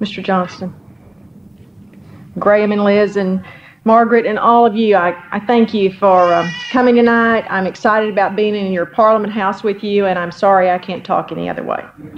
Mr. Johnston. Graham and Liz and Margaret and all of you, I, I thank you for um, coming tonight. I'm excited about being in your Parliament House with you, and I'm sorry I can't talk any other way.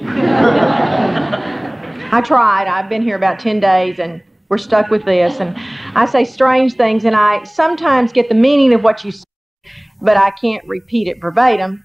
I tried. I've been here about 10 days, and we're stuck with this. And I say strange things, and I sometimes get the meaning of what you say, but I can't repeat it verbatim.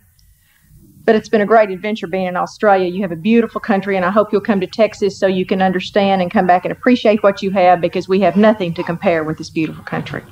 But it's been a great adventure being in Australia. You have a beautiful country, and I hope you'll come to Texas so you can understand and come back and appreciate what you have because we have nothing to compare with this beautiful country.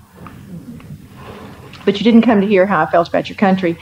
But you didn't come to hear how I felt about your country.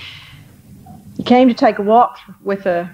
You came to take a walk with uh,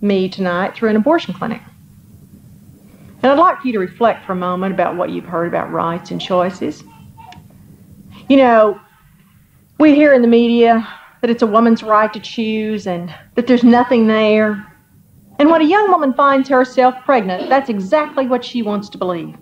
me tonight through an abortion clinic. And I'd like for you to reflect for a moment about what you've heard about rights and choices. You know, we hear in the media that it's a woman's right to choose and that there's nothing there. And when a young woman finds herself pregnant, that's exactly what she wants to believe.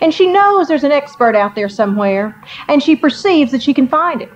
And she knows there's an expert out there somewhere, and she perceives that she can find it.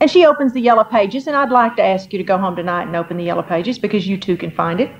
And she opens the yellow pages, and I'd like to ask you to go home tonight and open the yellow pages because you too can find it.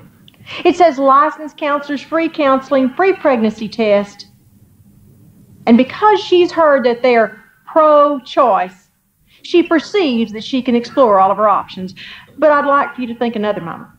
It says licensed counselors, free counseling, free pregnancy test. And because she's heard that they're pro choice, she perceives that she can explore all of her options. But I'd like for you to think another moment.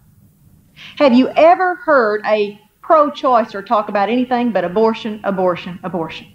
Have you ever heard a pro choicer talk about anything but abortion, abortion, abortion?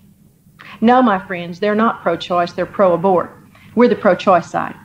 No, my friends, they're not pro choice, they're pro abort. We're the pro choice side.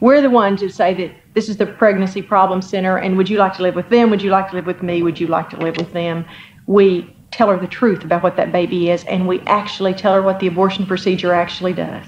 We're the ones who say that this is the Pregnancy Problem Center, and would you like to live with them? Would you like to live with me? Would you like to live with them? We tell her the truth about what that baby is, and we actually tell her what the abortion procedure actually does.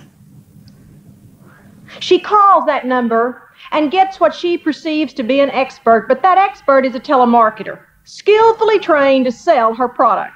She calls that number and gets what she perceives to be an expert, but that expert is a telemarketer, skillfully trained to sell her product.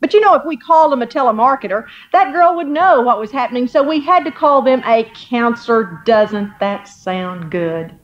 But you know, if we called them a telemarketer, that girl would know what was happening, so we had to call them a counselor. Doesn't that sound good?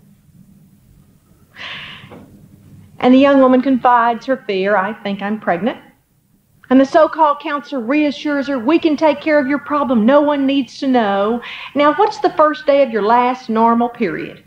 And the young woman confides her fear I think I'm pregnant. And the so called counselor reassures her, We can take care of your problem. No one needs to know. Now, what's the first day of your last normal period?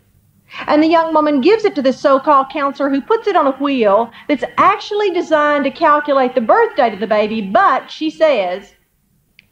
And the young woman gives it to the so called counselor who puts it on a wheel that's actually designed to calculate the birth date of the baby, but she says,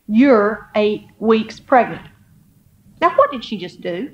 You're eight weeks pregnant. Now, what did she just do?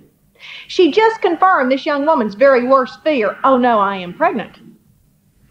She just confirmed this young woman's very worst fear oh no, I am pregnant.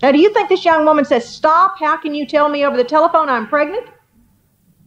Now, do you think this young woman says, Stop, how can you tell me over the telephone I'm pregnant?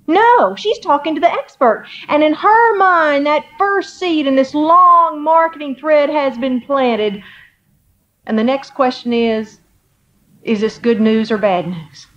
No, she's talking to the expert. And in her mind, that first seed in this long marketing thread has been planted. And the next question is Is this good news or bad news?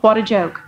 What a joke.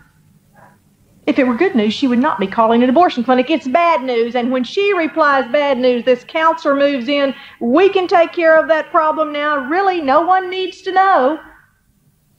If it were good news, she would not be calling an abortion clinic. It's bad news. And when she replies bad news, this counselor moves in. We can take care of that problem now. Really, no one needs to know.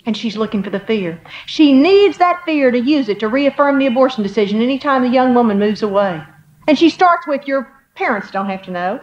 And she's looking for the fear. She needs that fear to use it to reaffirm the abortion decision anytime the young woman moves away. And she starts with your parents don't have to know.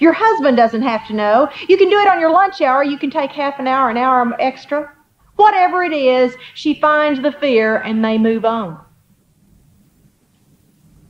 Your husband doesn't have to know. You can do it on your lunch hour. You can take half an hour, an hour extra. Whatever it is, she finds the fear and they move on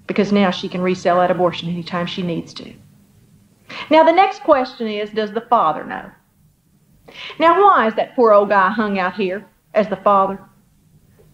because now she can resell that abortion anytime she needs to. Now, the next question is Does the father know? Now, why is that poor old guy hung out here as the father?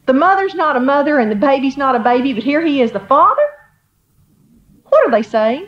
The mother's not a mother and the baby's not a baby, but here he is the father? What are they saying?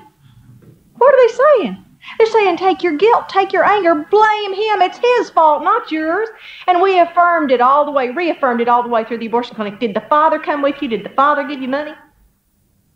What are they saying? They're saying, take your guilt, take your anger, blame him. It's his fault, not yours. And we affirmed it all the way, reaffirmed it all the way through the abortion clinic. Did the father come with you? Did the father give you money?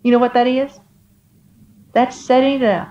You know what that is? That's setting it up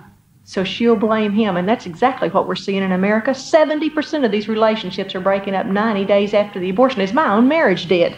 so she'll blame him. And that's exactly what we're seeing in America. 70% of these relationships are breaking up 90 days after the abortion, as my own marriage did.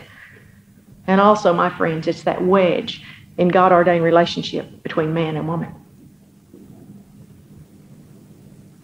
And also, my friends, it's that wedge in God ordained relationship between man and woman.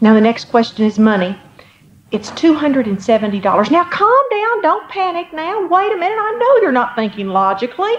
Now, the next question is money. It's $270. Now, calm down. Don't panic now. Wait a minute. I know you're not thinking logically.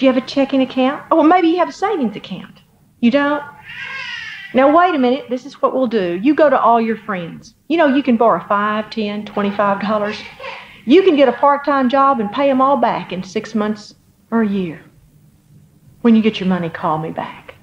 Do you have a checking account? Oh, well, maybe you have a savings account. You don't? Now, wait a minute. This is what we'll do. You go to all your friends. You know, you can borrow five, ten, twenty-five dollars. You can get a part-time job and pay them all back in six months or a year. When you get your money, call me back.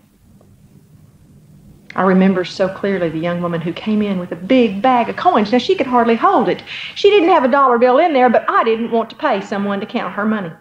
I remember so clearly the young woman who came in with a big bag of coins. Now, she could hardly hold it. She didn't have a dollar bill in there, but I didn't want to pay someone to count her money.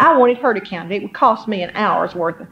I wanted her to count it. It would cost me an hour's worth of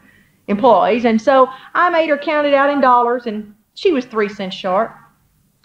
employees. And so I made her count it out in dollars, and she was three cents short.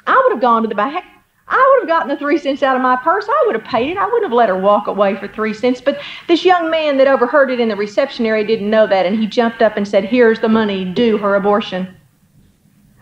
I would have gone to the back. I would have gotten the three cents out of my purse. I would have paid it. I wouldn't have let her walk away for three cents. But this young man that overheard it in the reception area didn't know that, and he jumped up and said, Here's the money, do her abortion.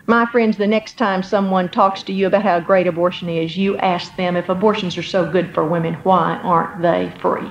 My friends, the next time someone talks to you about how great abortion is, you ask them if abortions are so good for women, why aren't they free?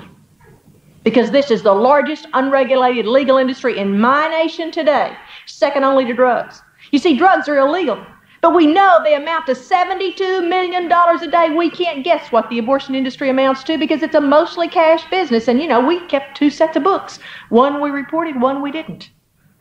Because this is the largest unregulated legal industry in my nation today, second only to drugs. You see, drugs are illegal. But we know they amount to $72 million a day. We can't guess what the abortion industry amounts to because it's a mostly cash business. And, you know, we kept two sets of books one we reported, one we didn't.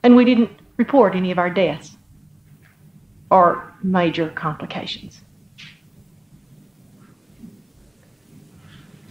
And we didn't report any of our deaths or major complications.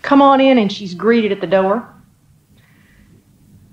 Come on in, and she's greeted at the door.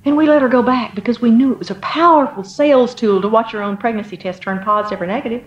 And we let her go back because we knew it was a powerful sales tool to watch her own pregnancy test turn positive or negative.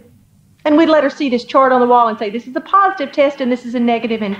And we'd let her see this chart on the wall and say, this is a positive test and this is a negative, and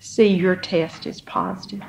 see your test is positive.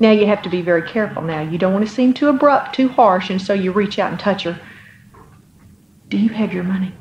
Now you have to be very careful now. You don't want to seem too abrupt, too harsh, and so you reach out and touch her. Do you have your money?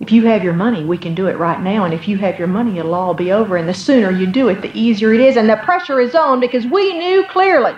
If you have your money, we can do it right now. And if you have your money, it'll all be over. And the sooner you do it, the easier it is. And the pressure is on because we knew clearly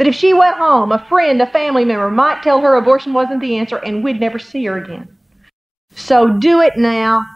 that if she went home, a friend, a family member might tell her abortion wasn't the answer and we'd never see her again. So do it now.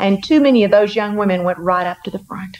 And too many of those young women went right up to the front.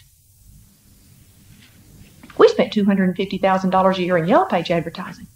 We spent $250,000 a year in Yellow Page advertising.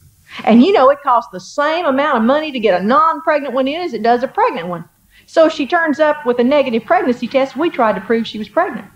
And you know, it costs the same amount of money to get a non pregnant one in as it does a pregnant one. So if she turns up with a negative pregnancy test, we tried to prove she was pregnant.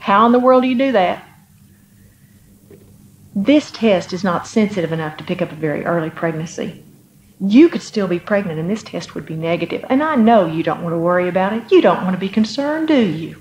How in the world do you do that? This test is not sensitive enough to pick up a very early pregnancy you could still be pregnant and this test would be negative. And I know you don't want to worry about it. You don't want to be concerned, do you?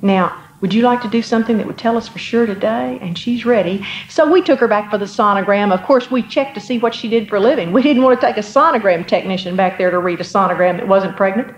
Now, would you like to do something that would tell us for sure today? And she's ready. So we took her back for the sonogram. Of course, we checked to see what she did for a living. We didn't want to take a sonogram technician back there to read a sonogram that wasn't pregnant.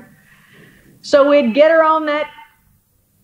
So we'd get her on that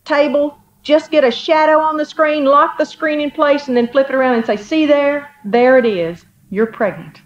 table, just get a shadow on the screen, lock the screen in place, and then flip it around and say, See there? There it is. You're pregnant.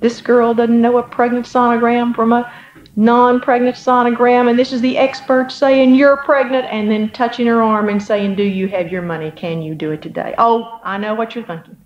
This girl doesn't know a pregnant sonogram from a non pregnant sonogram, and this is the expert saying, You're pregnant, and then touching her arm and saying, Do you have your money? Can you do it today? Oh, I know what you're thinking.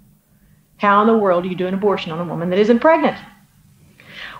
How in the world do you do an abortion on a woman that isn't pregnant?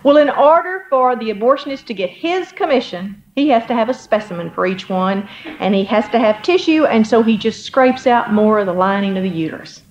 Well, in order for the abortionist to get his commission, he has to have a specimen for each one, and he has to have tissue, and so he just scrapes out more of the lining of the uterus.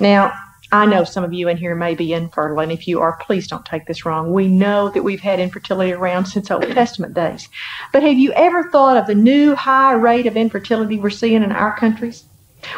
Now, I know some of you in here may be infertile, and if you are, please don't take this wrong. We know that we've had infertility around since Old Testament days. But have you ever thought of the new high rate of infertility we're seeing in our countries?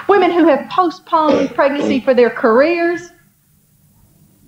Women who have postponed pregnancy for their careers.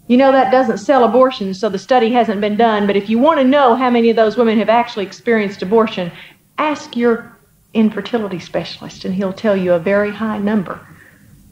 You know, that doesn't sell abortions, so the study hasn't been done. But if you want to know how many of those women have actually experienced abortion, ask your infertility specialist, and he'll tell you a very high number.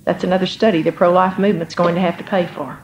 That's another study the pro life movement's going to have to pay for.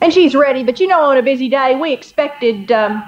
And she's ready, but you know, on a busy day, we expected um,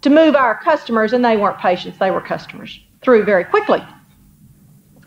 to move our customers, and they weren't patients, they were customers, through very quickly.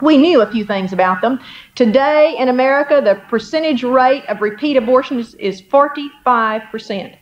We knew a few things about them. Today in America, the percentage rate of repeat abortions is 45%.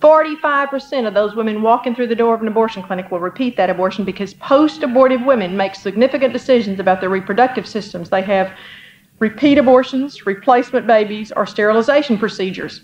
45% of those women walking through the door of an abortion clinic will repeat that abortion because post abortive women make significant decisions about their reproductive systems. They have repeat abortions, replacement babies, or sterilization procedures.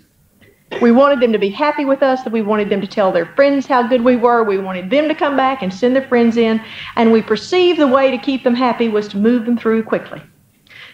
We wanted them to be happy with us, that we wanted them to tell their friends how good we were. We wanted them to come back and send their friends in. And we perceived the way to keep them happy was to move them through quickly.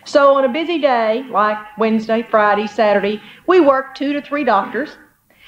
So on a busy day, like Wednesday, Friday, Saturday, we worked two to three doctors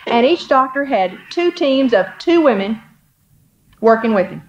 and each doctor had two teams of two women working with him.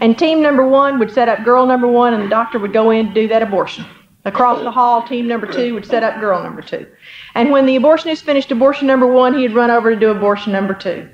And team number one would set up girl number one, and the doctor would go in to do that abortion. Across the hall, team number two would set up girl number two. And when the abortionist finished abortion number one, he'd run over to do abortion number two.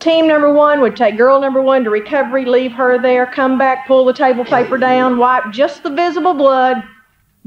Team number one would take girl number one to recovery, leave her there, come back, pull the table paper down, wipe just the visible blood,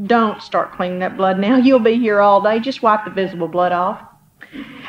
Don't start cleaning that blood now. You'll be here all day. Just wipe the visible blood off.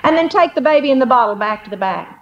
And then take the baby in the bottle back to the back.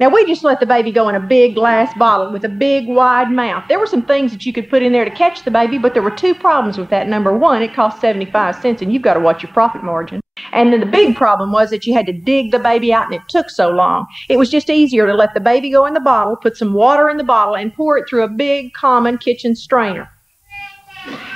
Now, we just let the baby go in a big glass bottle with a big wide mouth. There were some things that you could put in there to catch the baby, but there were two problems with that. Number one, it cost 75 cents, and you've got to watch your profit margin. And then the big problem was that you had to dig the baby out, and it took so long. It was just easier to let the baby go in the bottle, put some water in the bottle, and pour it through a big common kitchen strainer.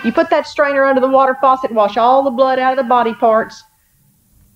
You put that strainer under the water faucet, wash all the blood out of the body parts,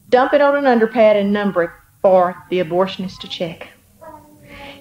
dump it on an underpad, and number it for the abortionist to check.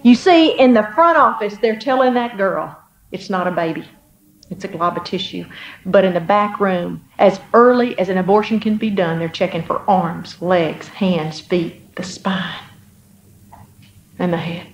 You see, in the front office, they're telling that girl it's not a baby, it's a glob of tissue. But in the back room, as early as an abortion can be done, they're checking for arms, legs, hands, feet, the spine, and the head.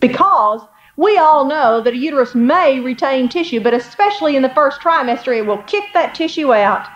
Because we all know that a uterus may retain tissue, but especially in the first trimester, it will kick that tissue out.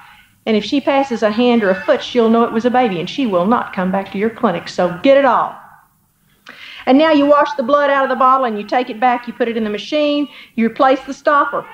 And if she passes a hand or a foot, she'll know it was a baby, and she will not come back to your clinic. So get it all. And now you wash the blood out of the bottle and you take it back, you put it in the machine, you replace the stopper.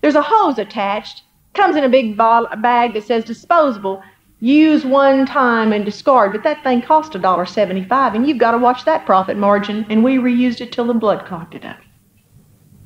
There's a hose attached, comes in a big bottle, a bag that says disposable. Use one time and discard, but that thing cost $1.75 and you've got to watch that profit margin and we reused it till the blood clogged it up.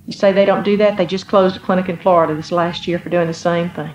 You say they don't do that? They just closed a clinic in Florida this last year for doing the same thing.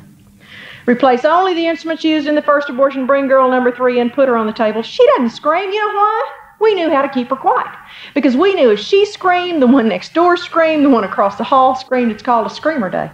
Replace only the instruments used in the first abortion, bring girl number three and put her on the table. She doesn't scream. You know why? We knew how to keep her quiet because we knew if she screamed, the one next door screamed, the one across the hall screamed. It's called a screamer day.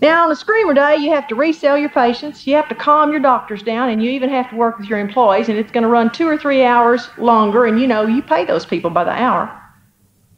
Now, on a screamer day, you have to resell your patients, you have to calm your doctors down, and you even have to work with your employees, and it's going to run two or three hours longer, and you know, you pay those people by the hour.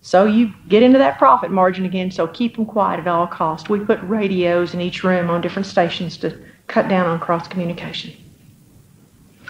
So you get into that profit margin again, so keep them quiet at all costs. We put radios in each room on different stations to cut down on cross communication.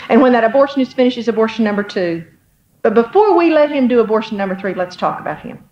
And when that abortionist finishes abortion number two, but before we let him do abortion number three, let's talk about him.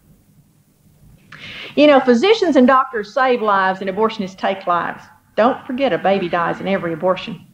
You know, physicians and doctors save lives and abortionists take lives. Don't forget a baby dies in every abortion.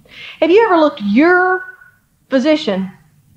Have you ever looked your physician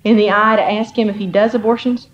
in the eye to ask him if he does abortions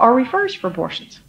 or refers for abortions?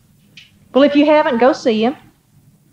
Well, if you haven't, go see him.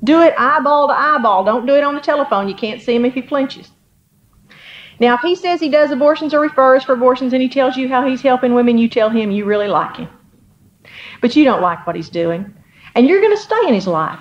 Do it eyeball to eyeball. Don't do it on the telephone. You can't see him if he flinches. Now, if he says he does abortions or refers for abortions and he tells you how he's helping women, you tell him you really like him. But you don't like what he's doing. And you're going to stay in his life.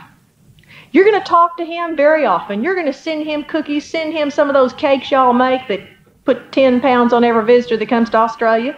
You're going to talk to him very often. You're going to send him cookies, send him some of those cakes y'all make that put 10 pounds on every visitor that comes to Australia.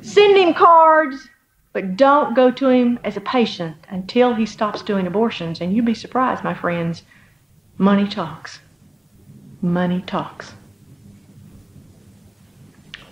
Send him cards, but don't go to him as a patient until he stops doing abortions. And you'd be surprised, my friends, money talks money talks.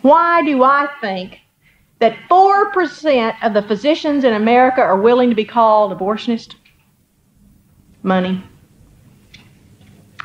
Why do I think that 4% of the physicians in America are willing to be called abortionists? Money.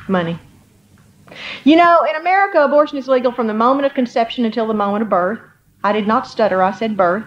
Money. You know, in America, abortion is legal from the moment of conception until the moment of birth. I did not stutter, I said birth.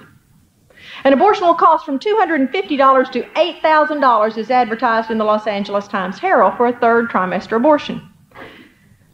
An abortion will cost from $250 to $8,000 as advertised in the Los Angeles Times Herald for a third trimester abortion.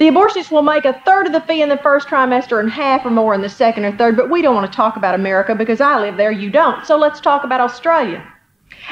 The abortionist will make a third of the fee in the first trimester and half or more in the second or third, but we don't want to talk about America because I live there, you don't. So let's talk about Australia.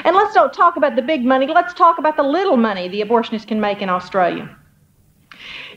And let's don't talk about the big money, let's talk about the little money the abortionist can make in Australia.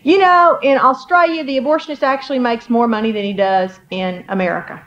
You know, in Australia, the abortionist actually makes more money than he does in America.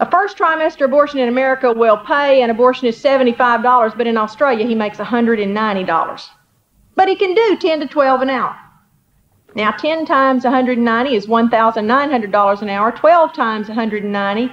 A first trimester abortion in America will pay an abortionist $75, but in Australia, he makes $190. But he can do 10 to 12 an hour. Now, 10 times 190 is $1,900 an hour. 12 times 190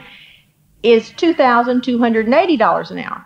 is $2,280 an hour.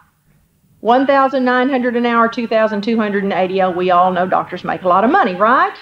1,900 an hour, 2,280. Oh, we all know doctors make a lot of money, right?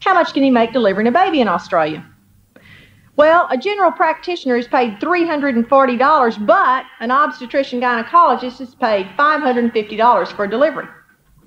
How much can he make delivering a baby in Australia? Well, a general practitioner is paid $340, but an obstetrician gynecologist is paid $550 for a delivery.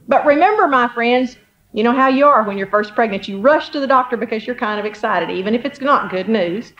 But remember, my friends, you know how you are when you're first pregnant. You rush to the doctor because you're kind of excited, even if it's not good news.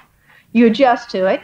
You adjust to it.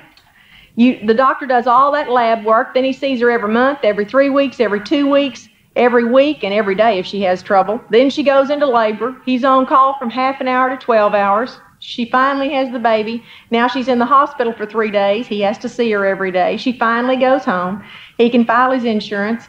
You, the doctor does all that lab work. Then he sees her every month, every three weeks, every two weeks, every week, and every day if she has trouble. Then she goes into labor. He's on call from half an hour to 12 hours. She finally has the baby. Now she's in the hospital for three days. He has to see her every day. She finally goes home. He can file his insurance.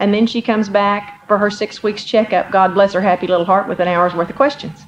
And then she comes back for her six weeks checkup. God bless her happy little heart with an hour's worth of questions.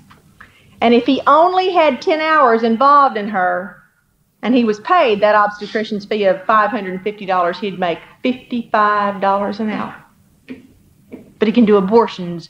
And if he only had 10 hours involved in her, and he was paid that obstetrician's fee of $550, he'd make $55 an hour. But he can do abortions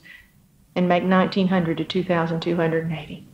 and make 1900 to 2280.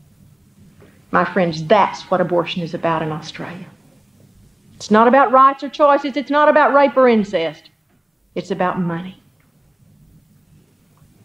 My friends, that's what abortion is about in Australia. It's not about rights or choices. It's not about rape or incest. It's about money.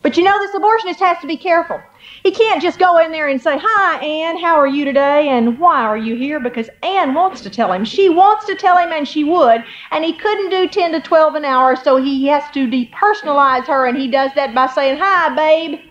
But you know, this abortionist has to be careful. He can't just go in there and say, Hi, Anne, how are you today? And why are you here? Because Anne wants to tell him. She wants to tell him, and she would. And he couldn't do 10 to 12 an hour, so he has to depersonalize her, and he does that by saying, Hi, babe.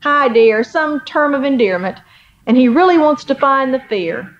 Hi, dear, some term of endearment. And he really wants to find the fear.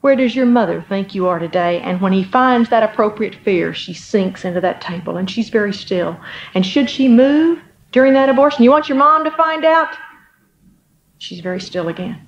Where does your mother think you are today? And when he finds that appropriate fear, she sinks into that table and she's very still. And should she move during that abortion, you want your mom to find out? She's very still again.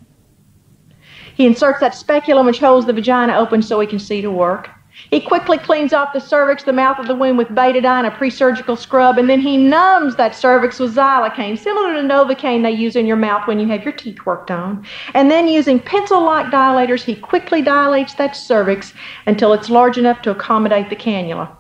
He inserts that speculum which holds the vagina open so he can see to work. He quickly cleans off the cervix, the mouth of the womb with betadine, a pre-surgical scrub, and then he numbs that cervix with xylocaine, similar to Novocaine they use in your mouth when you have your teeth worked on. And then using pencil-like dilators, he quickly dilates that cervix until it's large enough to accommodate the cannula.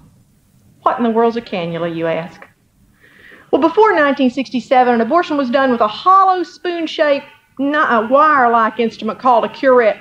What in the world's a cannula, you ask? Well, before 1967, an abortion was done with a hollow spoon-shaped not a wire-like instrument called a curette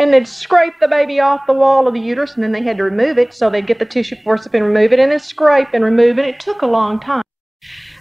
and they'd scrape the baby off the wall of the uterus, and then they had to remove it. So they'd get the tissue forceps and remove it, and then scrape and remove it. It took a long time.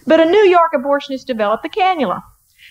But a New York abortionist developed the cannula.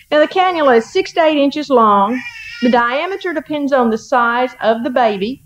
Now, the cannula is six to eight inches long. The diameter depends on the size of the baby,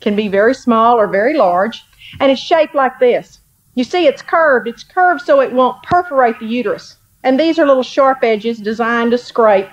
can be very small or very large, and it's shaped like this. You see, it's curved. It's curved so it won't perforate the uterus. And these are little sharp edges designed to scrape,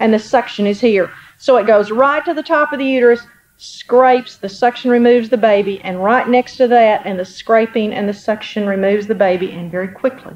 and the suction is here. So it goes right to the top of the uterus, scrapes, the suction removes the baby, and right next to that, and the scraping and the suction removes the baby, and very quickly,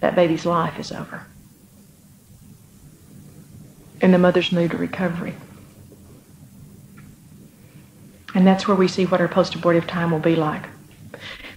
that baby's life is over. And the mother's moved to recovery. And that's where we see what our post abortive time will be like.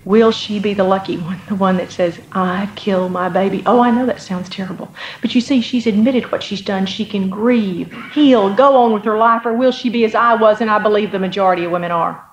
Will she be the lucky one, the one that says, I killed my baby? Oh, I know that sounds terrible. But you see, she's admitted what she's done. She can grieve, heal, go on with her life, or will she be as I was, and I believe the majority of women are?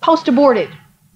Post aborted,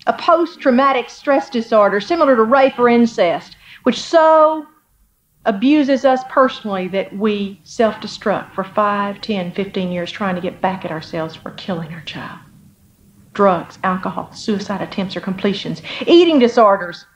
a post traumatic stress disorder similar to rape or incest, which so abuses us personally that we self destruct for 5, 10, 15 years trying to get back at ourselves for killing our child drugs, alcohol, suicide attempts or completions, eating disorders.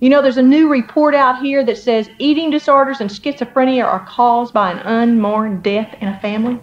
You know, there's a new report out here that says eating disorders and schizophrenia are caused by an unmourned death in a family.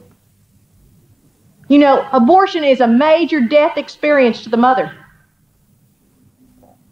You know, abortion is a major death experience to the mother.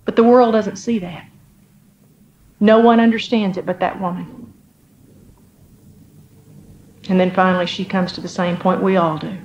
But the world doesn't see that. No one understands it but that woman. And then finally, she comes to the same point we all do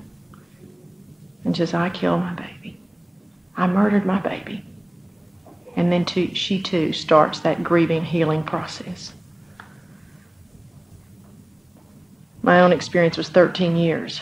and says, I killed my baby. I murdered my baby. And then too, she too starts that grieving, healing process. My own experience was 13 years.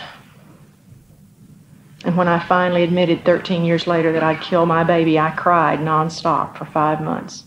And when I finally admitted 13 years later that I'd killed my baby, I cried nonstop for five months.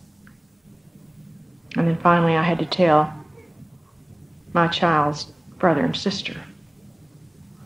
And then finally I had to tell my child's brother and sister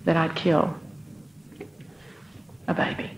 that I'd killed a baby.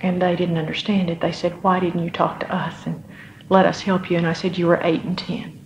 And they didn't understand it. They said, Why didn't you talk to us and let us help you? And I said, You were 8 and 10.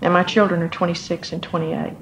And my children are 26 and 28.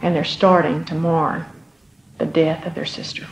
And they're starting to mourn the death of their sister.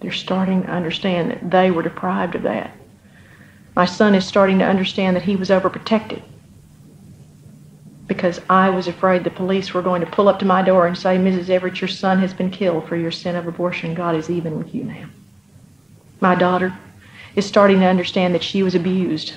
They're starting to understand that they were deprived of that. My son is starting to understand that he was overprotected because I was afraid the police were going to pull up to my door and say, Mrs. Everett, your son has been killed for your sin of abortion. God is even with you now. My daughter is starting to understand that she was abused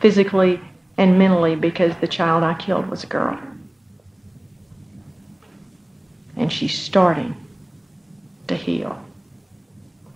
physically and mentally because the child I killed was a girl. And she's starting to heal.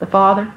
The father,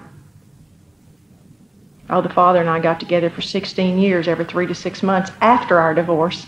oh, the father and I got together for 16 years, every three to six months after our divorce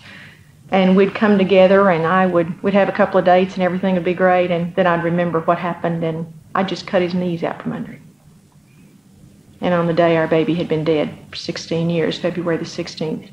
And we'd come together and I would we'd have a couple of dates and everything would be great and then I'd remember what happened and I'd just cut his knees out from under him. And on the day our baby had been dead for 16 years, February the 16th,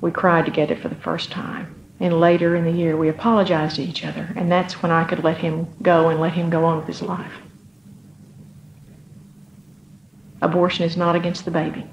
we cried together for the first time. And later in the year, we apologized to each other. And that's when I could let him go and let him go on with his life. Abortion is not against the baby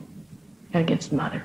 and against the mother.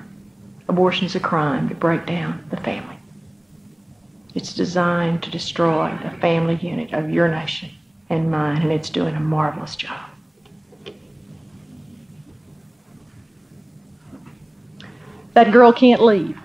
Abortion is a crime to break down the family. It's designed to destroy the family unit of your nation and mine, and it's doing a marvelous job. That girl can't leave.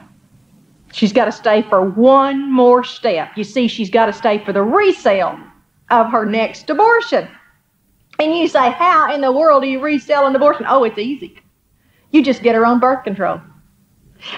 She's got to stay for one more step. You see, she's got to stay for the resale of her next abortion. And you say, How in the world do you resell an abortion? Oh, it's easy. You just get her on birth control.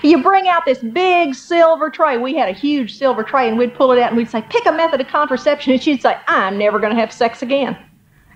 You bring out this big silver tray. We had a huge silver tray, and we'd pull it out and we'd say, Pick a method of contraception. And she'd say, I'm never going to have sex again.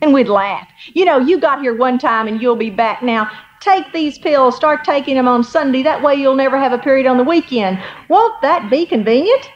And we'd laugh. You know, you got here one time and you'll be back now. Take these pills, start taking them on Sunday. That way you'll never have a period on the weekend. Won't that be convenient?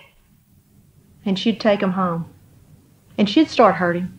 And she'd take them home. And she'd start hurting.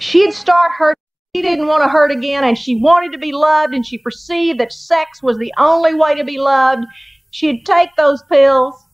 She'd start hurting. She didn't want to hurt again, and she wanted to be loved, and she perceived that sex was the only way to be loved. She'd take those pills.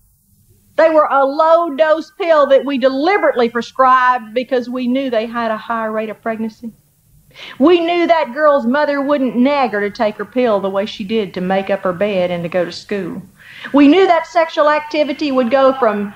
They were a low dose pill that we deliberately prescribed because we knew they had a higher rate of pregnancy. We knew that girl's mother wouldn't nag her to take her pill the way she did to make up her bed and to go to school. We knew that sexual activity would go from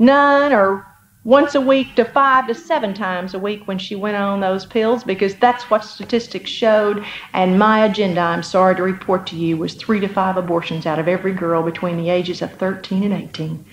none or once a week to five to seven times a week when she went on those pills because that's what statistics showed. And my agenda, I'm sorry to report to you, was three to five abortions out of every girl between the ages of 13 and 18.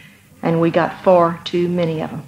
And we got far too many of them.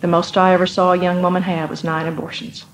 The most I ever saw a young woman have was nine abortions.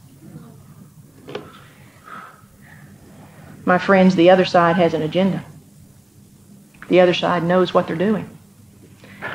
My friends, the other side has an agenda. The other side knows what they're doing.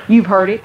You've heard it.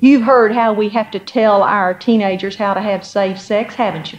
You've heard how we have to tell our teenagers how to have safe sex, haven't you?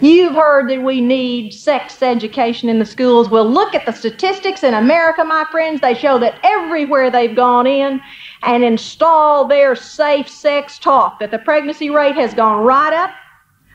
You've heard that we need sex education in the schools. Well, look at the statistics in America, my friends. They show that everywhere they've gone in and installed their safe sex talk, that the pregnancy rate has gone right up,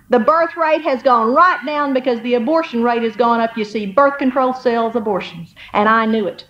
the birth rate has gone right down because the abortion rate has gone up. You see, birth control sells abortions, and I knew it.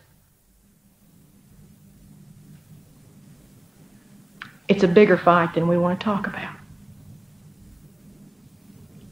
It's a bigger fight than we want to talk about.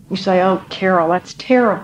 You say, oh, Carol, that's terrible.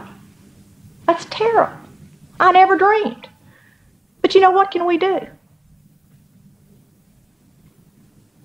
That's terrible. I never dreamed. But you know, what can we do?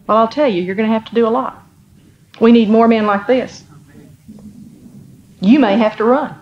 Well, I'll tell you, you're going to have to do a lot. We need more men like this. You may have to run.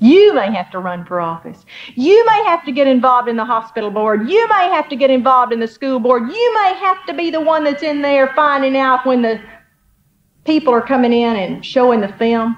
You may have to run for office. You may have to get involved in the hospital board. You may have to get involved in the school board. You may have to be the one that's in there finding out when the people are coming in and showing the film.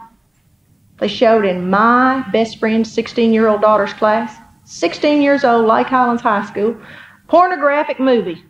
They showed in my best friend's 16 year old daughter's class, 16 years old, Lake Highlands High School, pornographic movie.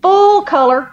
Full color,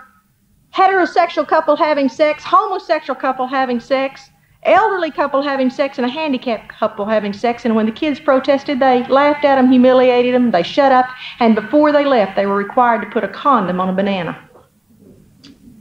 heterosexual couple having sex, homosexual couple having sex, elderly couple having sex, and a handicapped couple having sex. And when the kids protested, they laughed at them, humiliated them, they shut up, and before they left, they were required to put a condom on a banana.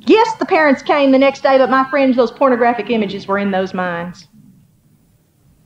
Yes, the parents came the next day, but my friends, those pornographic images were in those minds.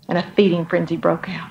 And a feeding frenzy broke out.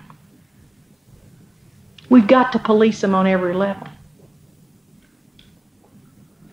We've got to police them on every level.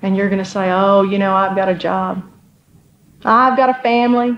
And you're going to say, oh, you know, I've got a job. I've got a family.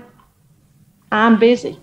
I'm busy.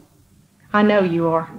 I know you are.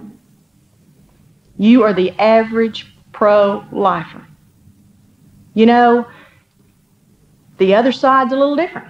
You are the average pro lifer. You know, the other side's a little different.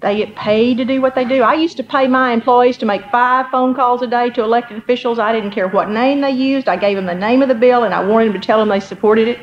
They get paid to do what they do. I used to pay my employees to make five phone calls a day to elected officials. I didn't care what name they used. I gave them the name of the bill and I wanted them to tell them they supported it.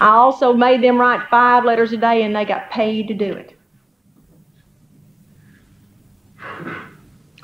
I also made them write five letters a day and they got paid to do it.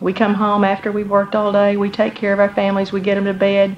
We come home after we've worked all day, we take care of our families, we get them to bed,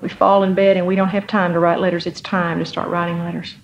we fall in bed, and we don't have time to write letters. It's time to start writing letters.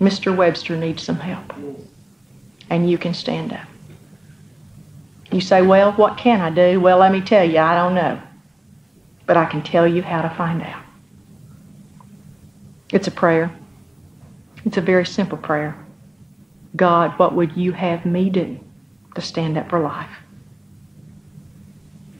Mr. Webster needs some help. And you can stand up. You say, Well, what can I do? Well, let me tell you, I don't know. but I can tell you how to find out. It's a prayer. It's a very simple prayer. God, what would you have me do to stand up for life?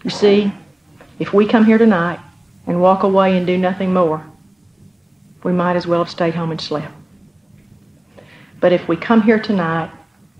You see, if we come here tonight and walk away and do nothing more, we might as well have stayed home and slept. But if we come here tonight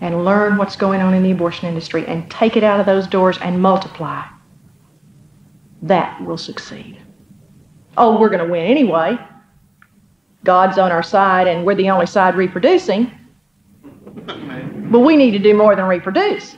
and learn what's going on in the abortion industry and take it out of those doors and multiply, that will succeed. Oh, we're going to win anyway. God's on our side and we're the only side reproducing. But we need to do more than reproduce.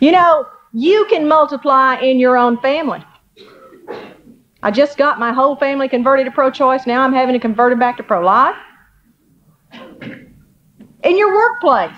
You know, you can multiply in your own family. I just got my whole family converted to pro choice. Now I'm having to convert it back to pro life. In your workplace,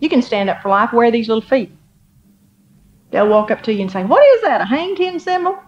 you can stand up for life, wear these little feet. They'll walk up to you and say, What is that, a hang ten symbol?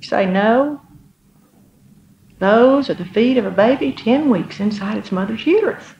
You say, No. Those are the feet of a baby 10 weeks inside its mother's uterus.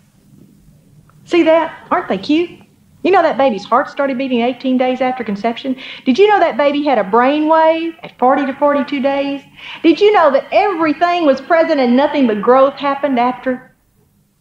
See that? Aren't they cute? You know that baby's heart started beating 18 days after conception? Did you know that baby had a brain wave at 40 to 42 days? Did you know that everything was present and nothing but growth happened after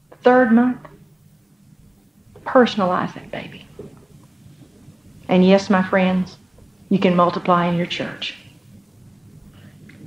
the third month? Personalize that baby. And yes, my friends, you can multiply in your church.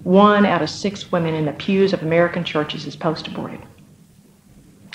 One out of six women in the pews of American churches is post aborted.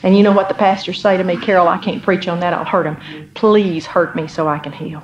And you know what the pastors say to me, Carol, I can't preach on that, I'll hurt them. Please hurt me so I can heal.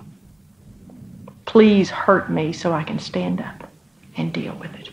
Please hurt me so I can stand up and deal with it.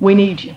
We need you.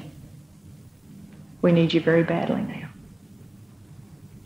We need you very badly now.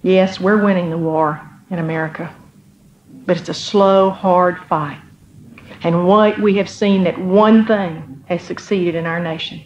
Yes, we're winning the war in America, but it's a slow, hard fight. And what we have seen that one thing has succeeded in our nation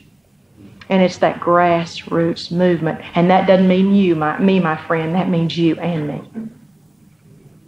and it's that grassroots movement. And that doesn't mean you, my, me, my friend. That means you and me.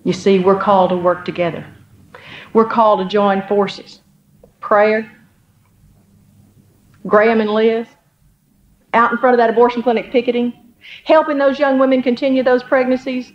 You see, we're called to work together. We're called to join forces. Prayer. Graham and Liz. Out in front of that abortion clinic picketing. Helping those young women continue those pregnancies.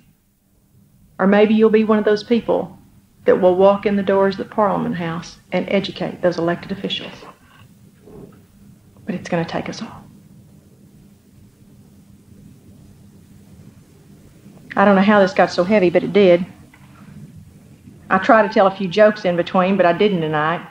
Or maybe you'll be one of those people that will walk in the doors of the Parliament House and educate those elected officials but it's going to take us all. I don't know how this got so heavy, but it did. I try to tell a few jokes in between, but I didn't tonight.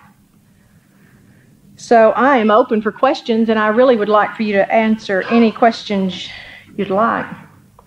So I am open for questions, and I really would like for you to answer any questions you'd like.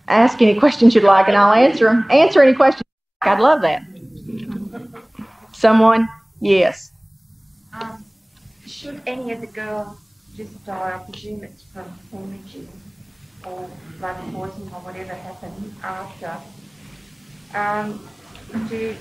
Ask any questions you'd like, and I'll answer them. Answer any questions. I'd love that. Someone? Yes. Um, should any of the girls just. I presume it's from hemorrhaging or blood poisoning or whatever happened after. Um, do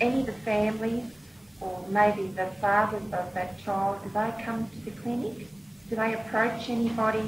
any of the families or maybe the fathers of that child, do they come to the clinic? Do they approach anybody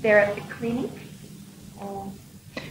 there at the clinic? Or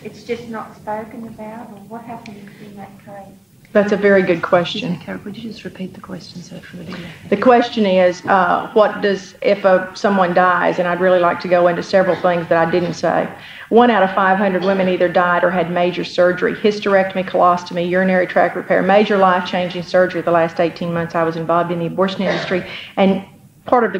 it's just not spoken about? Or what happens in that case? That's a very good question. Carol, would you just repeat the question so for the video? The question is, uh, what does, if a, someone dies, and I'd really like to go into several things that I didn't say. One out of 500 women either died or had major surgery, hysterectomy, colostomy, urinary tract repair, major life-changing surgery the last 18 months I was involved in the abortion industry. And part of the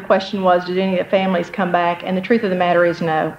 question was, did any of the families come back? And the truth of the matter is no.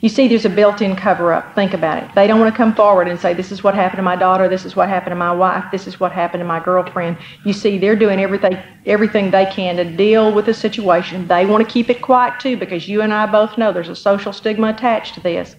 You see, there's a built in cover up. Think about it. They don't want to come forward and say, This is what happened to my daughter, this is what happened to my wife, this is what happened to my girlfriend. You see, they're doing everything, everything they can to deal with the situation. They want to keep it quiet too because you and I both know there's a social stigma attached to this.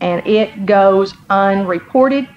And it goes unreported.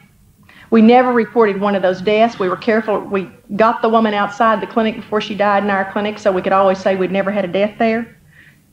We never reported one of those deaths. We were careful. We got the woman outside the clinic before she died in our clinic, so we could always say we'd never had a death there.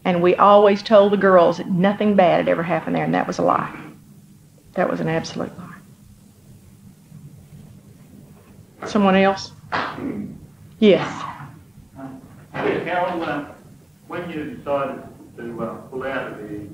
And we always told the girls that nothing bad had ever happened there, and that was a lie. That was an absolute lie. Someone else? Yes. Carol, uh, when you decided to uh, pull out of the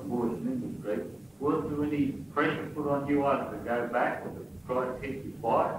abortion industry, was there any pressure put on you either to go back or to try to keep you quiet?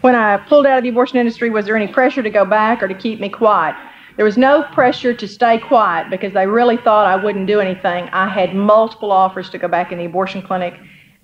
When I pulled out of the abortion industry, was there any pressure to go back or to keep me quiet? There was no pressure to stay quiet because they really thought I wouldn't do anything. I had multiple offers to go back in the abortion clinic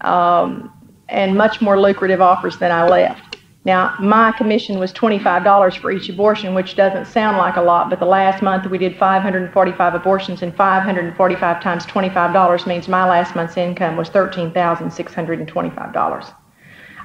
um, and much more lucrative offers than I left. Now, my commission was $25 for each abortion, which doesn't sound like a lot, but the last month we did 545 abortions, and 545 times $25 means my last month's income was $13,625.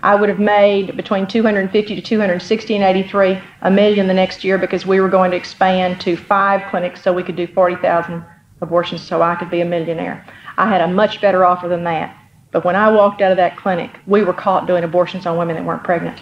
I would have made between 250 to 260 and 83 a million the next year because we were going to expand to five clinics so we could do 40,000 abortions so I could be a millionaire. I had a much better offer than that. But when I walked out of that clinic, we were caught doing abortions on women that weren't pregnant.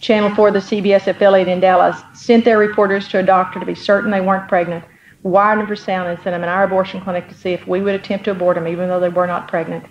Channel 4, the CBS affiliate in Dallas, sent their reporters to a doctor to be certain they weren't pregnant, wired them for sound, and sent them in our abortion clinic to see if we would attempt to abort them even though they were not pregnant.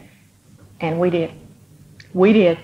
And we did. We did.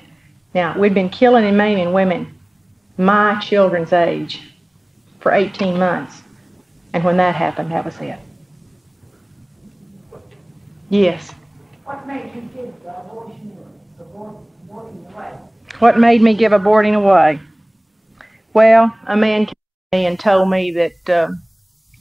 Now, we'd been killing and maiming women my children's age for 18 months. And when that happened, that was it. Yes. What made you give the abortion, abortion away? What made me give aborting away? Well, a man came to me and told me that uh,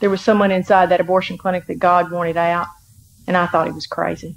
there was someone inside that abortion clinic that God wanted out, and I thought he was crazy.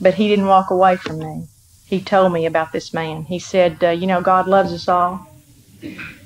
But he didn't walk away from me he told me about this man. He said, uh, You know, God loves us all,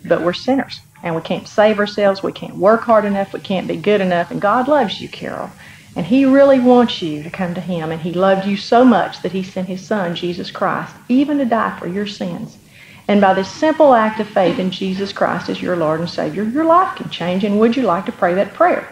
but we're sinners and we can't save ourselves. We can't work hard enough. We can't be good enough. And God loves you, Carol. And He really wants you to come to Him. And He loved you so much that He sent His Son, Jesus Christ, even to die for your sins. And by this simple act of faith in Jesus Christ as your Lord and Savior, your life can change. And would you like to pray that prayer?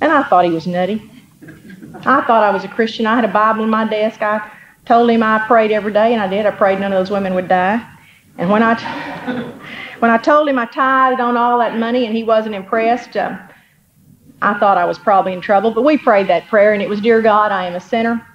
And I thought he was nutty. I thought I was a Christian. I had a Bible in my desk. I told him I prayed every day, and I did. I prayed none of those women would die. And when I, t- when I told him I tithed on all that money and he wasn't impressed, uh, I thought I was probably in trouble. But we prayed that prayer, and it was, Dear God, I am a sinner.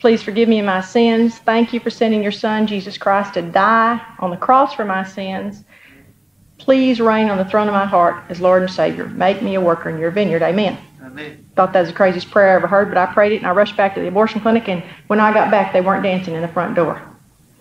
Please forgive me of my sins. Thank you for sending your Son, Jesus Christ, to die on the cross for my sins. Please reign on the throne of my heart as Lord and Savior. Make me a worker in your vineyard. Amen. Amen. Thought that was the craziest prayer I ever heard, but I prayed it and I rushed back to the abortion clinic. And when I got back, they weren't dancing in the front door.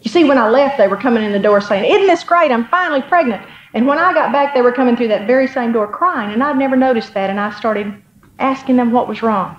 You see, when I left, they were coming in the door saying, Isn't this great? I'm finally pregnant. And when I got back, they were coming through that very same door crying. And I'd never noticed that. And I started asking them what was wrong.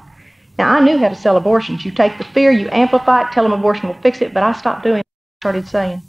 Now, I knew how to sell abortions. You take the fear, you amplify it, tell them abortion will fix it. But I stopped doing it. I started saying,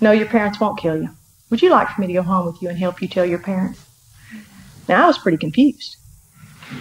No, your parents won't kill you. Would you like for me to go home with you and help you tell your parents? Now, I was pretty confused.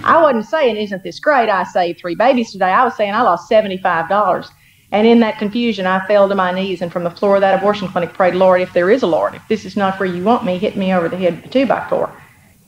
I wasn't saying, isn't this great? I saved three babies today. I was saying I lost $75. And in that confusion, I fell to my knees and from the floor of that abortion clinic prayed, Lord, if there is a Lord, if this is not where you want me, hit me over the head with a two by four.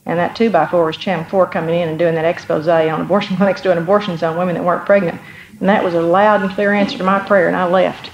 And that two by four was Channel 4 coming in and doing that expose on abortion clinics doing abortions on women that weren't pregnant. And that was a loud and clear answer to my prayer, and I left.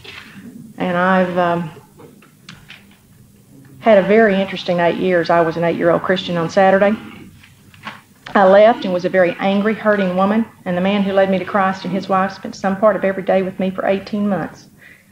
And I've um, had a very interesting eight years. I was an eight year old Christian on Saturday. I left and was a very angry, hurting woman, and the man who led me to Christ and his wife spent some part of every day with me for 18 months,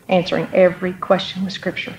answering every question with Scripture.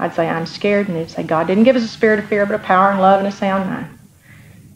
I'd say, I'm scared, and they'd say, God didn't give us a spirit of fear, but a power and love and a sound mind.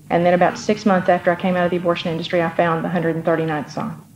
And then about six months after I came out of the abortion industry, I found the 139th Psalm.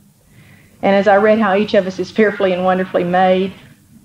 And as I read how each of us is fearfully and wonderfully made,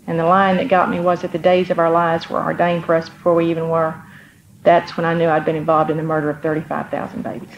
and the line that got me was that the days of our lives were ordained for us before we even were, that's when I knew I'd been involved in the murder of 35,000 babies.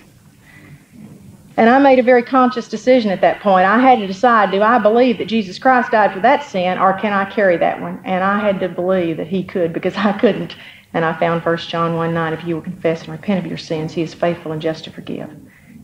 And I made a very conscious decision at that point. I had to decide do I believe that Jesus Christ died for that sin or can I carry that one? And I had to believe that he could because I couldn't. And I found 1 John 1 9, if you will confess and repent of your sins, he is faithful and just to forgive.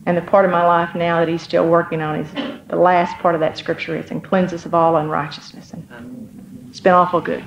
And the part of my life now that he's still working on is the last part of that scripture is and cleanse us of all unrighteousness. And it's been awful good.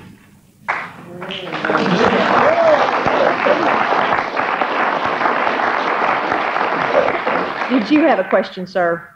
Did you have a question, sir?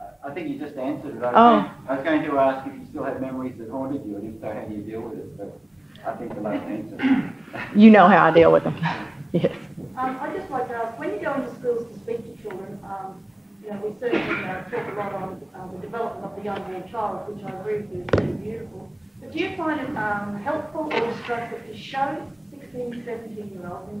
I think you just answered it. I was, Oh. going, I was going to ask if you still have memories that haunted you, and if so, how do you deal with it? But I think the last answer. You know how I deal with them. yes. Um, I'd just like to ask, when you go into schools to speak to children, um, you know, we certainly uh, talk a lot on uh, the development of the unborn child, which I agree with you is really beautiful. But do you find it um, helpful or destructive to show 16, 17 year olds in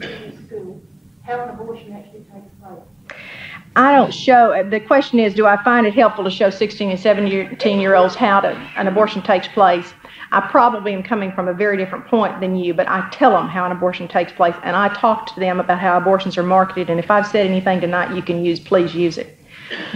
the school how an abortion actually takes place? I don't show, the question is, do I find it helpful to show 16 and 17 year olds how to, an abortion takes place? I probably am coming from a very different point than you, but I tell them how an abortion takes place, and I talk to them about how abortions are marketed. And if I've said anything tonight you can use, please use it.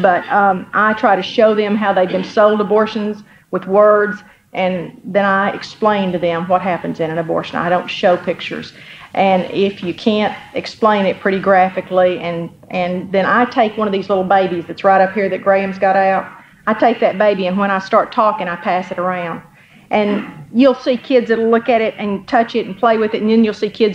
But um, I try to show them how they've been sold abortions with words and then I explain to them what happens in an abortion. I don't show pictures. And if you can't explain it pretty graphically, and, and then I take one of these little babies that's right up here that Graham's got out, I take that baby, and when I start talking, I pass it around. And you'll see kids that'll look at it and touch it and play with it, and then you'll see kids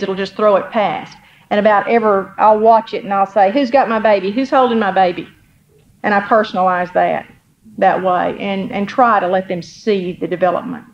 that'll just throw it past. And about ever, I'll watch it and I'll say, Who's got my baby? Who's holding my baby? And I personalize that that way and, and try to let them see the development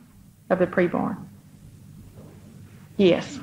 of the preborn. Yes.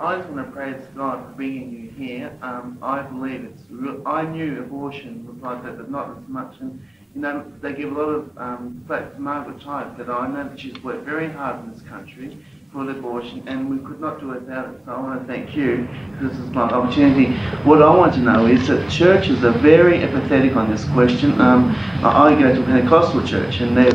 I just want to praise God for bringing you here. Um, I believe it's. I knew abortion was like that, but not as much. And you know, they give a lot of um, flack to Margaret Tighe, but I know that she's worked very hard in this country for abortion, and we could not do it without it. So I want to thank you. This is my opportunity. What I want to know is that churches are very apathetic on this question. Um, I go to a Pentecostal church, and they're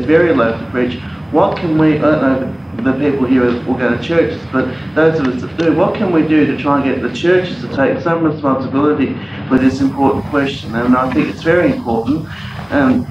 very low to preach. What can we? Know the people here will go to churches, but those of us that do, what can we do to try and get the churches to take some responsibility for this important question? And I think it's very important. Um,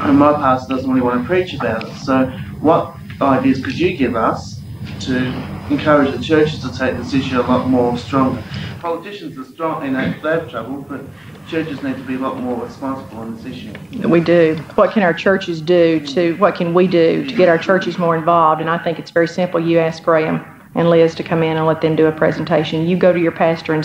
and my pastor doesn't really want to preach about it. So, what ideas could you give us to encourage the churches to take this issue a lot more strongly? Politicians are strong, you know, they have trouble, but churches need to be a lot more responsible on this issue. We do. What can our churches do to, what can we do to get our churches more involved? And I think it's very simple. You ask Graham and Liz to come in and let them do a presentation. You go to your pastor and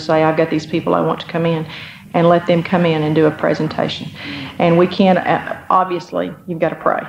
say, I've got these people I want to come in, and let them come in and do a presentation. And we can't, uh, obviously, you've got to pray.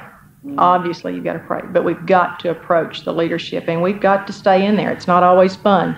Obviously, you've got to pray. But we've got to approach the leadership, and we've got to stay in there. It's not always fun.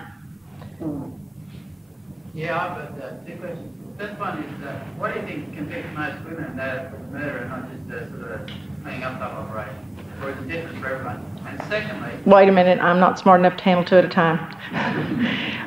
Yeah, I've got uh, two questions. First one is, uh, what do you think convicts most women that of murder and not just a sort of hanging up type operation? Or is it different for everyone? And secondly, Wait a minute, I'm not smart enough to handle two at a time.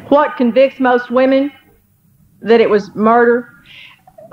what convicts most women that it was murder?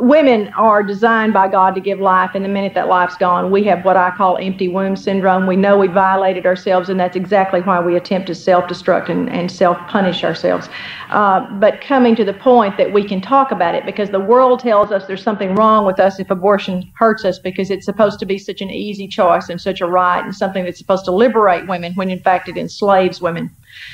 Women are designed by God to give life, and the minute that life's gone, we have what I call empty womb syndrome. We know we violated ourselves, and that's exactly why we attempt to self destruct and, and self punish ourselves. Uh, but coming to the point that we can talk about it because the world tells us there's something wrong with us if abortion hurts us because it's supposed to be such an easy choice and such a right and something that's supposed to liberate women when in fact it enslaves women.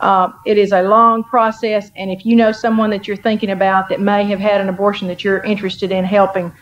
Uh, it is a long process, and if you know someone that you're thinking about that may have had an abortion that you're interested in helping,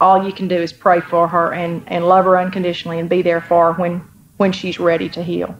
all you can do is pray for her and, and love her unconditionally and be there for her when, when she's ready to heal.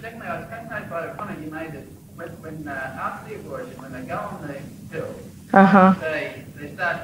secondly, I was fascinated by the comment you made that when, when uh, after the abortion, when they go on the pill, Uh huh. they, they start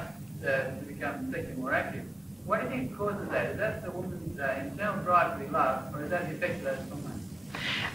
uh, to become sexually more active. What do you think causes that? Is that the woman's uh, internal drive to be loved, or is that the effect of those hormones?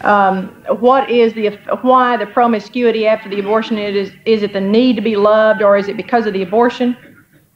Um, what is the why the promiscuity after the abortion? Is is it the need to be loved or is it because of the abortion?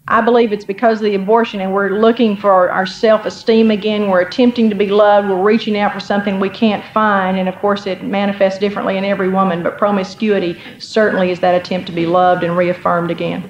I believe it's because of the abortion and we're looking for our self-esteem again. We're attempting to be loved. We're reaching out for something we can't find and of course it manifests differently in every woman but promiscuity certainly is that attempt to be loved and reaffirmed again.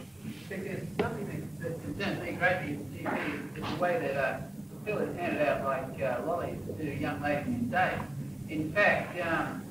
In fact, um,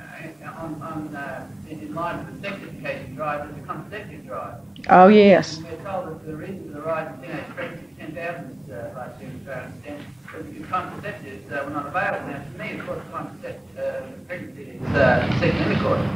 uh, on, on, uh, in in line with the sex education drive, there's a contraceptive drive. oh yes And we're told that the reason for the rise in teenage pregnancy, 10,000 uh, last year in Australia, was because contraceptives uh, were not available. Now, to me, of course, contracept, uh, pregnancy is uh, sexual intercourse.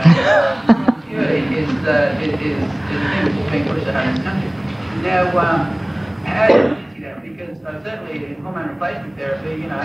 And uh, promiscuity is, uh, is, is, is a thing which is being pushed out in the country. Now, um, how do you see that? Because uh, certainly in hormone replacement therapy, you know,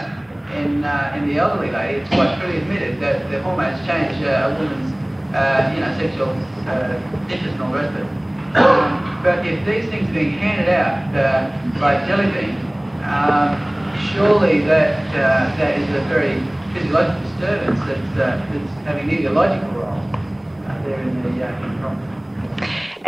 in, uh, in the elderly lady, it's quite freely admitted that the hormones change uh, a woman's, uh, you know, sexual uh, interest and all the rest of it. Um, but if these things are being handed out uh, like jelly beans, um, surely that uh, that is a very physiological disturbance that's, uh, that's having an ideological role uh, there in the, uh, in the problem.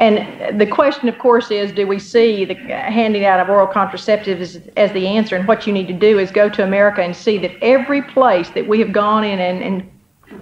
And the question, of course, is do we see the handing out of oral contraceptives as, the answer? And what you need to do is go to America and see that every place that we have gone in and, and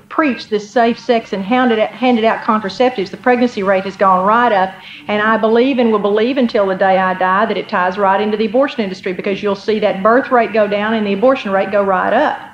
preached this safe sex and handed out, handed out contraceptives, the pregnancy rate has gone right up. And I believe and will believe until the day I die that it ties right into the abortion industry because you'll see that birth rate go down and the abortion rate go right up.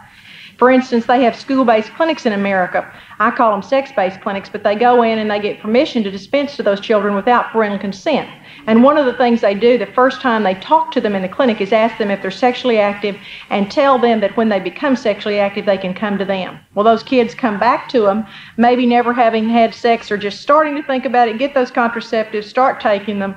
For instance, they have school based clinics in America. I call them sex based clinics, but they go in and they get permission to dispense to those children without parental consent. And one of the things they do the first time they talk to them in the clinic is ask them if they're sexually active and tell them that when they become sexually active, they can come to them. Well, those kids come back to them, maybe never having had sex or just starting to think about it, get those contraceptives, start taking them.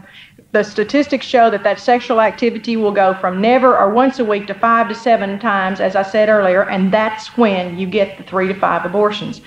The statistics show that that sexual activity will go from never or once a week to five to seven times, as I said earlier, and that's when you get the three to five abortions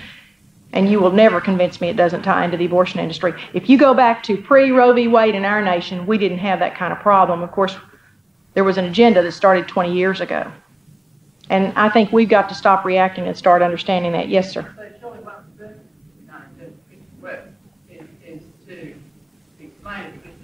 and you will never convince me it doesn't tie into the abortion industry. If you go back to pre Roe v. Wade in our nation, we didn't have that kind of problem. Of course, there was an agenda that started 20 years ago. And I think we've got to stop reacting and start understanding that. Yes, sir. So surely one person kind of work is, is to explain to Christian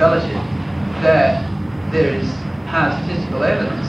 uh, that there is hard statistical evidence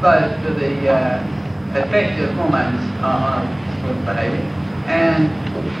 both for the uh, effect of hormones on, on behaviour and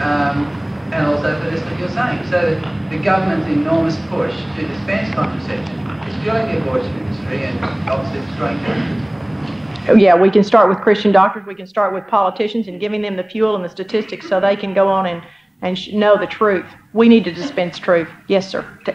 um, and also for this that you're saying. So the government's enormous push to dispense contraception is fueling the abortion industry and obviously destroying children. Yeah, we can start with Christian doctors. We can start with politicians and giving them the fuel and the statistics so they can go on and, and know the truth. We need to dispense truth. Yes, sir. T-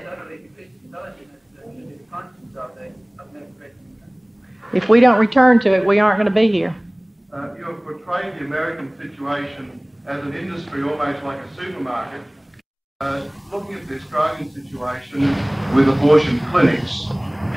If we don't return to it, we aren't going to be here. Uh, you have portrayed the American situation as an industry almost like a supermarket. Uh, looking at the Australian situation with abortion clinics,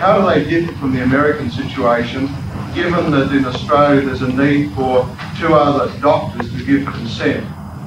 how do they differ from the American situation, given that in Australia there's a need for two other doctors to give consent?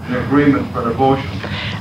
Agreement for abortion.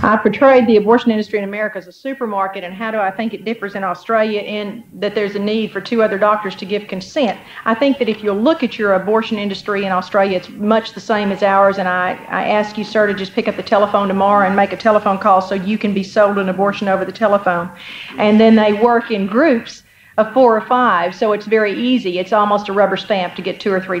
I portrayed the abortion industry in America as a supermarket, and how do I think it differs in Australia in that there's a need for two other doctors to give consent. I think that if you look at your abortion industry in Australia, it's much the same as ours, and I, I ask you, sir, to just pick up the telephone tomorrow and make a telephone call so you can be sold an abortion over the telephone. And then they work in groups of four or five, so it's very easy. It's almost a rubber stamp to get two or three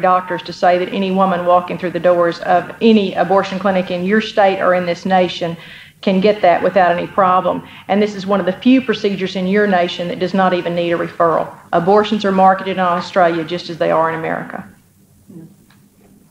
doctors to say that any woman walking through the doors of any abortion clinic in your state or in this nation can get that without any problem. And this is one of the few procedures in your nation that does not even need a referral. Abortions are marketed in Australia just as they are in America.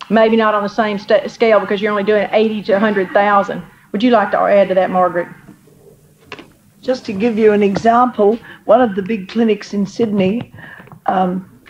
Maybe not on the same st- scale because you're only doing 80 to 100,000. Would you like to add to that, Margaret? Just to give you an example, one of the big clinics in Sydney, um,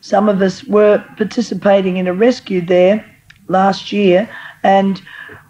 some of us were participating in a rescue there last year, and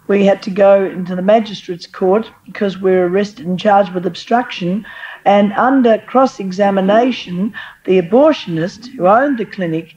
we had to go into the magistrate's court because we were arrested and charged with obstruction. And under cross examination, the abortionist who owned the clinic,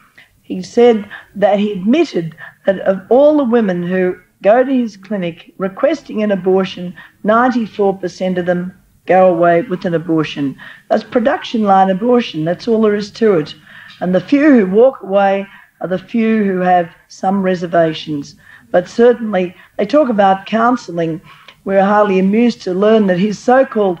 he said that he admitted that of all the women who go to his clinic requesting an abortion, 94% of them go away with an abortion. That's production line abortion. That's all there is to it. And the few who walk away are the few who have some reservations. But certainly, they talk about counselling. We're hardly amused to learn that his so called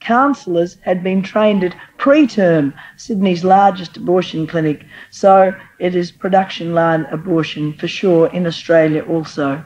counsellors had been trained at preterm, Sydney's largest abortion clinic. So it is production line abortion for sure in Australia also.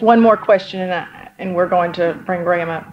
One more question, and and we're going to bring Graham up.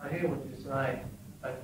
I hear what you're saying, but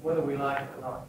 whether we like it or not,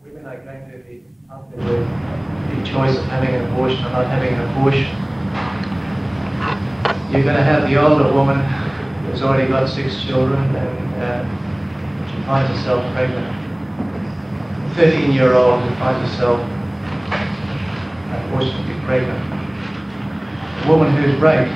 women are going to be up the choice of having an abortion or not having an abortion. You're going to have the older woman who's already got six children and uh, she finds herself pregnant. A 13 year old who finds herself unfortunately pregnant. A woman who's raped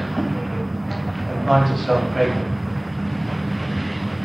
finds herself pregnant.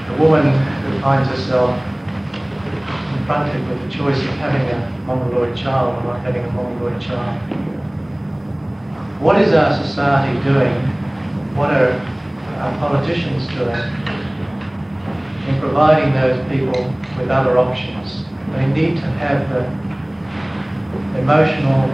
The woman who finds herself confronted with the choice of having a mongoloid child or not having a mongoloid child. What is our society doing? What are our politicians doing in providing those people with other options? They need to have the emotional,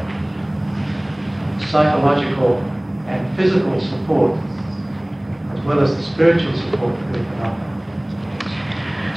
psychological and physical support well as the spiritual support that we can offer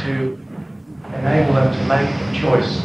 to enable them to make the choice.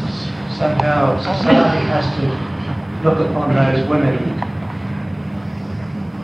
Somehow society has to look upon those women.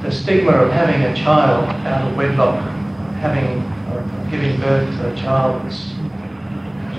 The stigma of having a child out of wedlock, having or giving birth to a child that's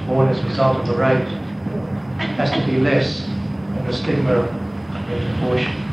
born as a result of a rape, has to be less than the stigma of abortion?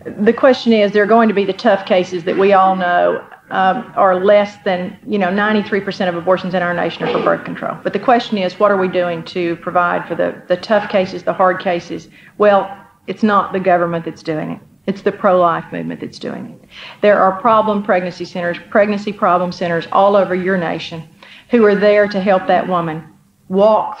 The question is, there are going to be the tough cases that we all know um, are less than, you know, 93% of abortions in our nation are for birth control. But the question is, what are we doing to provide for the, the tough cases, the hard cases? Well, it's not the government that's doing it. It's the pro-life movement that's doing it. There are problem pregnancy centers, pregnancy problem centers all over your nation who are there to help that woman walk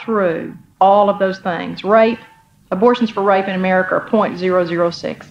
through all of those things. Rape, abortions for rape in America are 0.006.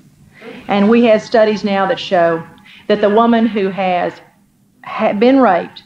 And we have studies now that show that the woman who has been raped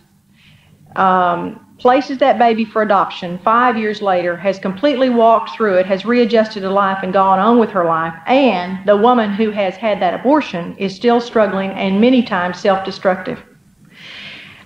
um, places that baby for adoption five years later, has completely walked through it, has readjusted to life and gone on with her life, and the woman who has had that abortion is still struggling and many times self destructive.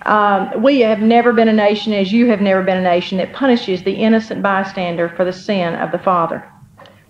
Um, we have never been a nation, as you have never been a nation, that punishes the innocent bystander for the sin of the father.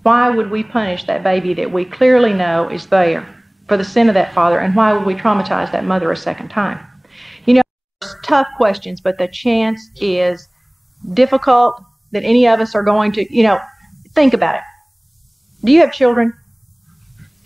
Why would we punish that baby that we clearly know is there for the sin of that father, and why would we traumatize that mother a second time? You know, tough questions, but the chance is difficult that any of us are going to, you know, think about it. Do you have children?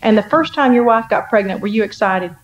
And the first time your wife got pregnant, were you excited?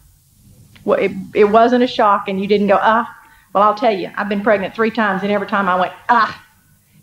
Well, it, it wasn't a shock, and you didn't go, ah. Well, I'll tell you, I've been pregnant three times, and every time I went, ah.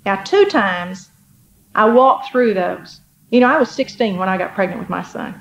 Now, two times, I walked through those. You know, I was 16 when I got pregnant with my son.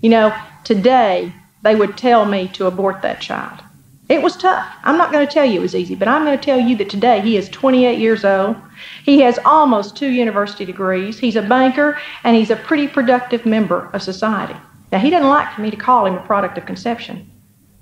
You know, today, they would tell me to abort that child. It was tough. I'm not going to tell you it was easy, but I'm going to tell you that today he is 28 years old. He has almost two university degrees. He's a banker, and he's a pretty productive member of society. Now, he doesn't like for me to call him a product of conception,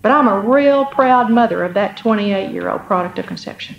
but I'm a real proud mother of that 28 year old product of conception.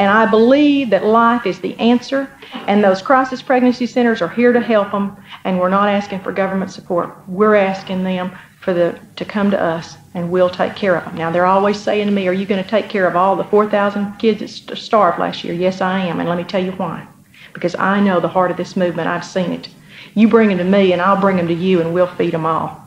And I believe that life is the answer, and those crisis pregnancy centers are here to help them, and we're not asking for government support. We're asking them for the to come to us, and we'll take care of them. Now, they're always saying to me, Are you going to take care of all the 4,000 kids that starved last year? Yes, I am, and let me tell you why. Because I know the heart of this movement, I've seen it. You bring them to me, and I'll bring them to you, and we'll feed them all.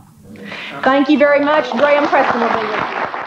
Thank you very much. Graham Preston will be with you.